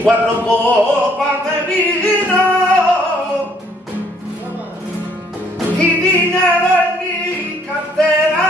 di quattro coppe di vino chi dinero mi canterà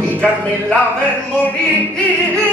i carmella del monito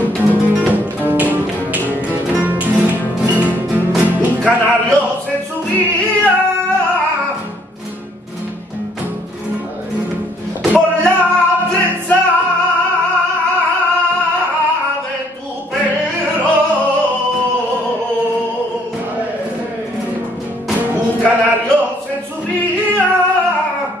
canario se subía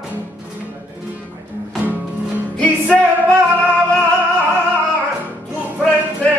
y se paraba tu frente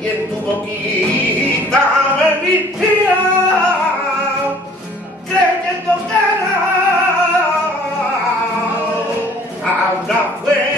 y en tu boquita me vistía creyendo que era una cuando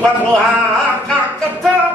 cuando acá canta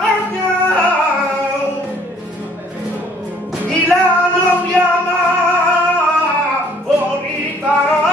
y la novia más bonita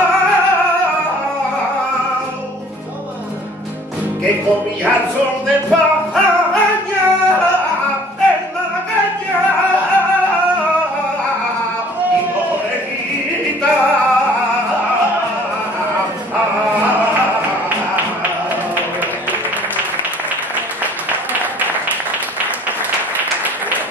comía al sol de paz.